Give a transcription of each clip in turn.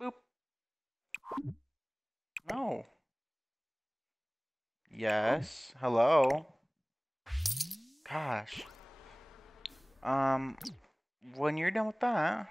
Boop. No. Yes. Hello. Gosh. Um, when you're done with that,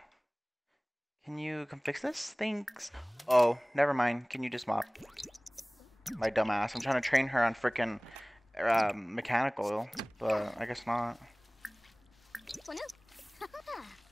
can you come fix this? Thanks. Oh, never mind. Can you just mop? My dumbass. I'm trying to train her on freaking um, mechanical, but I guess not.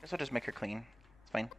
Guess I'll just make her clean. It's fine.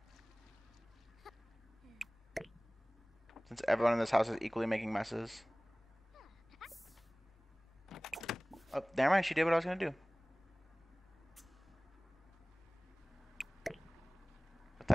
Since everyone in this house is equally making messes. Oh, never mind. She did what I was gonna do.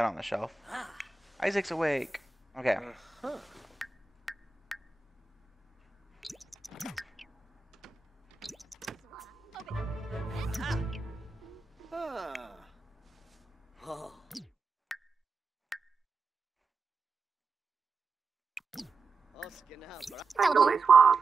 That on the shelf. Isaac's awake. Okay. Ah. Oh. Friendly swab.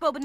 Boba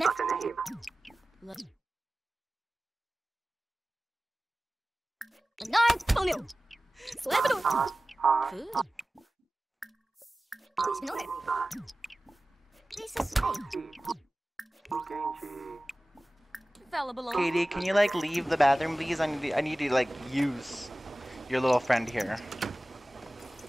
the name? Nine, Polio. Slapado. R, R, Food. R, No. Below. Katie, can you like leave the bathroom, please? I need to, I need to like use your little friend here.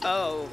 Oh.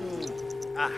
Hmm. Ah.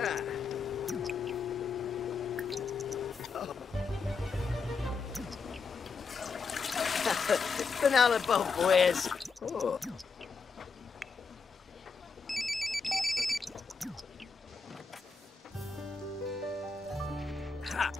Ah. Banana boat boys. Oh. Ha.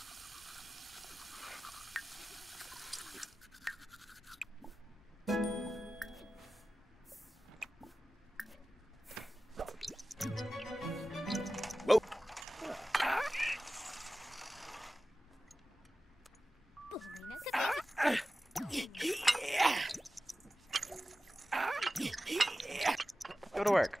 Go to work.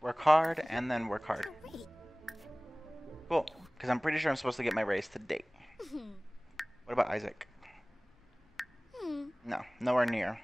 Work hard and then work hard. Cool. Because I'm pretty sure I'm supposed to get my raise today. What about Isaac? No, nowhere near.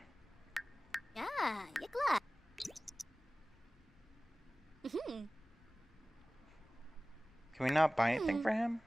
Can we not buy anything for him?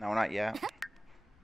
No, not yet.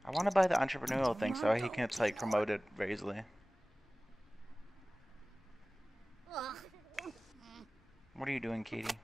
I want to buy the entrepreneurial thing so he gets like promoted very easily. What are you doing, Katie?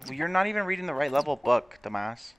Well, You're not even reading the right level book, Damas.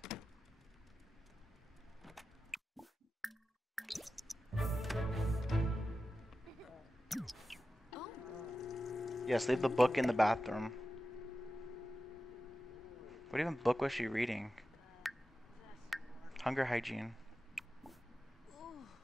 Yes, leave the book in the bathroom. What even book was she reading? Hunger hygiene.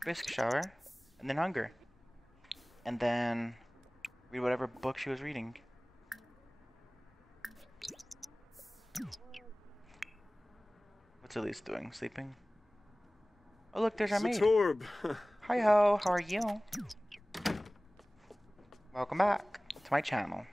Brisk shower, and then hunger. And then read whatever book she was reading. What's Elise doing? Sleeping? Oh look, there's our maid. Zatorb. Hi ho, how are you? Welcome back to my channel.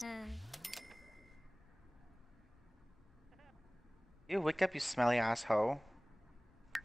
You wake up, you smelly asshole. You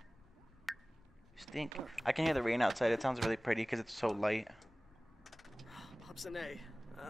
stink. I can hear the rain outside. It sounds really pretty because it's so light. Pops an A. Uh,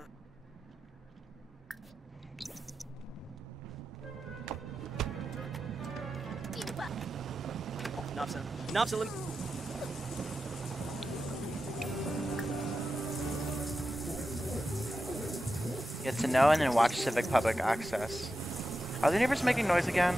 Nopsa. Nopsa, let me... Get to know and then watch Civic Public Access. Are the neighbors making noise again?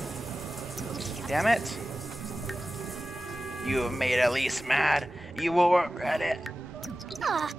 Damn it. You have made Elise mad. You will regret it. ah,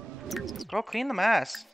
Girl, clean the mess.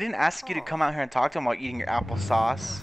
Didn't ask you to come out here and talk to him while eating your applesauce.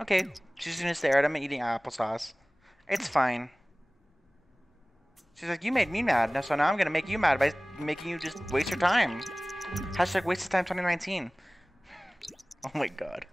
Okay, she's gonna stare at him eating applesauce. It's fine. She's like, you made me mad, so now I'm gonna make you mad by making you just waste your time. Hashtag waste of time 2019. Oh my god.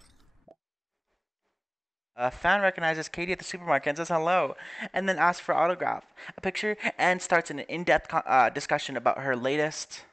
A fan recognizes Katie at the supermarket and says hello, and then asks for autograph, a picture, and starts an in-depth uh, discussion about her latest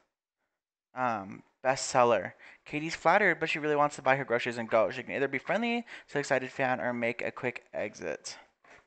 um, bestseller. Katie's flattered, but she really wants to buy her groceries and go. She can either be friendly to the excited fan or make a quick exit.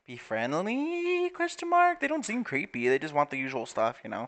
Be friendly? Question mark. They don't seem creepy. They just want the usual stuff, you know.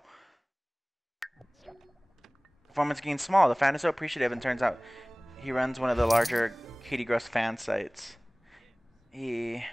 Performance gains small. The fan is so appreciative, and turns out he runs one of the larger Katie Gross fan sites. He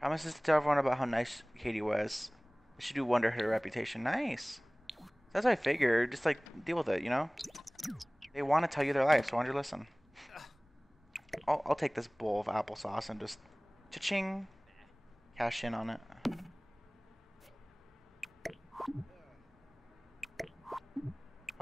promises to tell everyone about how nice Katie was. She do wonder her reputation. Nice. That's what I figured. Just like deal with it, you know. They want to tell you their life, so why don't you listen? I'll I'll take this bowl of applesauce and just cha-ching, cash in on it.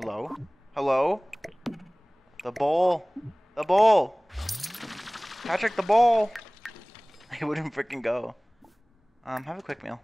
Hello, hello. The bowl, the bowl. Patrick, the bowl. I wouldn't freaking go. Um, have a quick meal.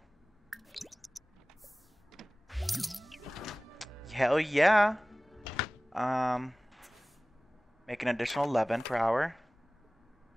Hell yeah. Um, make an additional 11 per hour.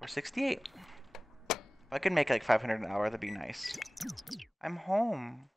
Or 68. If I could make like 500 an hour, that'd be nice. I'm home.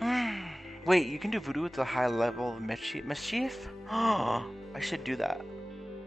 Wait, you can do voodoo with a high level of mischief? mischief? I should do that.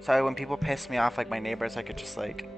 So when people piss me off, like my neighbors, I could just like,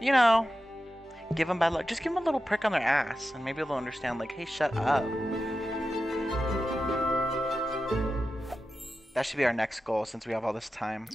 you know, give them bad luck. Just give them a little prick on their ass, and maybe they'll understand. Like, hey, shut up. That should be our next goal since we have all this time.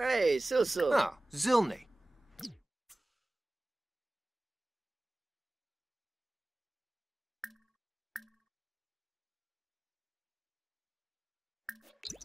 Hey, Susu. Ah, Zilny.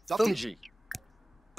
Thunji.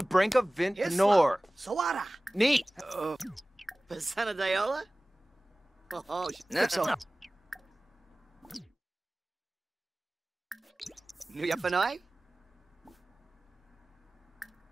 Branka Vint Yes, Nor. Sawada. Neat. Uh, Persona Dayola? Oh, sh- No,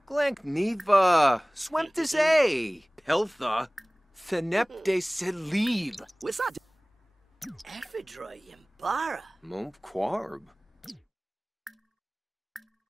so. New Yapanai? Glank Neva. Swemtis mm-hmm. A. Peltha. Thenepte Seliv. Wissad. Ephedra Yambara. Mump Quarb.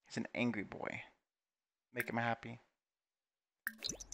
He's an angry boy. Make him happy.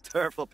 Turfle.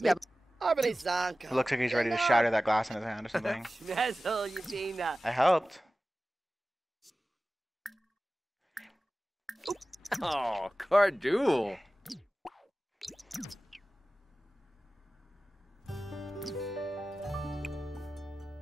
Yeah. Arbany Zanka. It looks like he's ready to shatter that glass in his hand or something. That's all you seen. I helped. Oh, Cardul.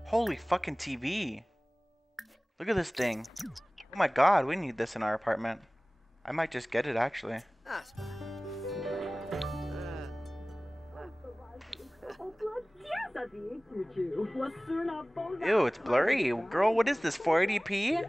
Holy fucking TV. Look at this thing. Oh my god, we need this in our apartment. I might just get it actually. sp- uh, Ew, it's blurry. Girl, what is this, 480p?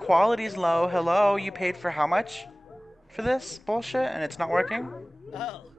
Quality's low. Hello, you paid for how much for this bullshit and it's not working? oh.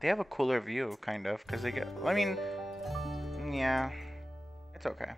They have a cooler view, kind of, because they get. I mean, yeah, it's okay.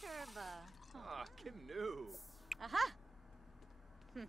Turba. Ah, canoe. Aha.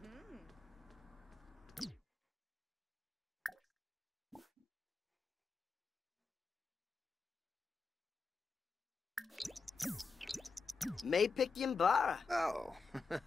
May pick Yimbara. Oh,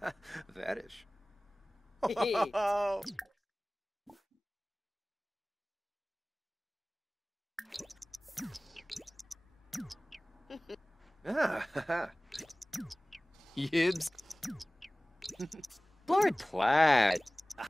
that is. Ah, Yibs. Lord Plaid.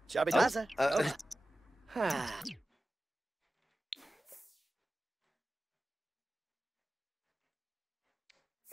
Chubby Oh, Daza. uh.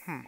Hmm.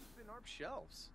Open arp shelves.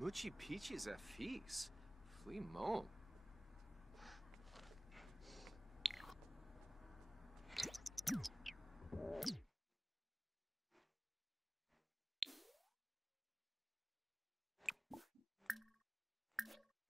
Muchi Peaches a feast. Flea Mon.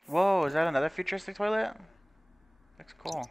Whoa, is that another futuristic toilet? Looks cool.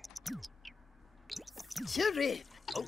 Chirip. Oh.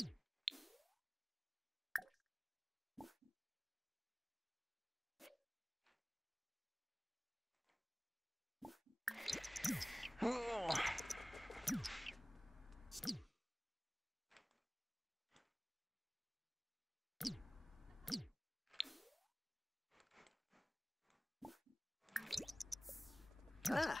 Ah.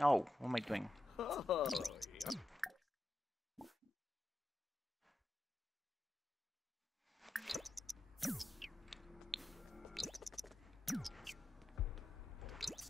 Oh, what am I doing? Oh.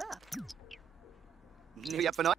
Ah. New up for night.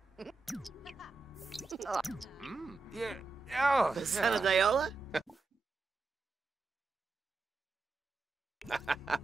Mmm. Yeah. Oh. Son of Diola?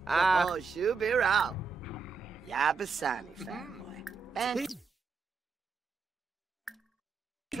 oh, Shubirao. Yabasani fanboy. And Lish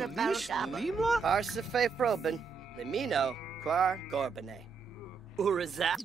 Lima? Parsife Probin. Limino. Quar Gorbane. Urazat.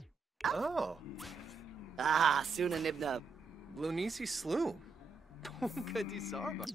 Oh. Ah, Suna Nibnub. Lunisi Sloom. Punka di Sarba.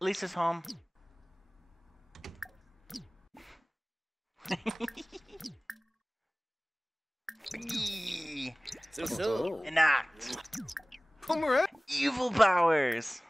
Lisa's home. Yee. Susu. Enact. Pomerat? Evil powers.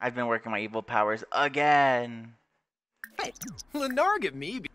I've been working my evil powers again. Lenarga maybe.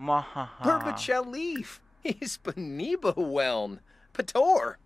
Mahaha. Perpachel leaf. Hispaniba whelm. Pator.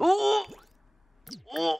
Ooh. Ooh.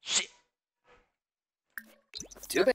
Shit. Too bad.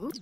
Ooh.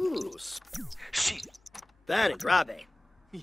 Ooh, Shit. Bad and Grabe.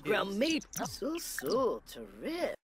Well, me. so To rip.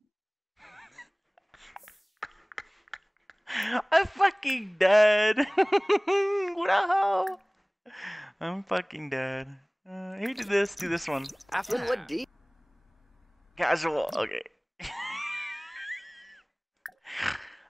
I'm fucking dead. hell? I'm fucking dead. Uh, here, do this. Do this one. After what deep? Casual. Okay.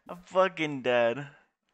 I'm fucking dead.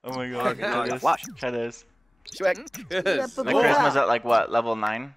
Oh my god. Okay, Try okay, this. watch. Try this. Shrek. Yes. My Wow. charisma's at like what? Level 9?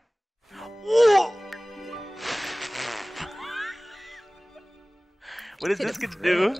what does this get to do?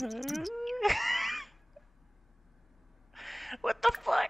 what the fuck?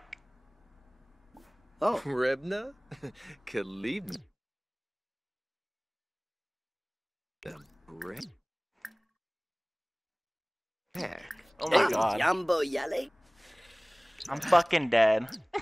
Oh, Rebna? Kalib. Rick. Heck. Oh my Hey, god. Yambo Yale. I'm fucking dead.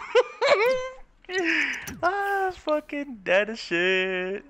ah, that's fucking dead as shit.